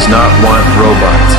does not want robots.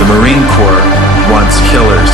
The Marine Corps wants killers.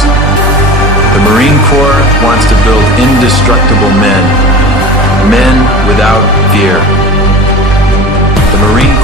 The Marine Corps wants to build indestructible men. Men without fear. The Marine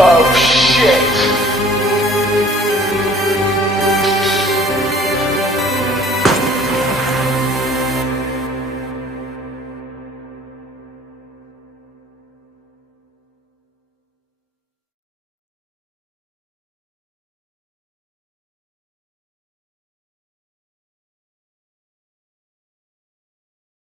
of shit.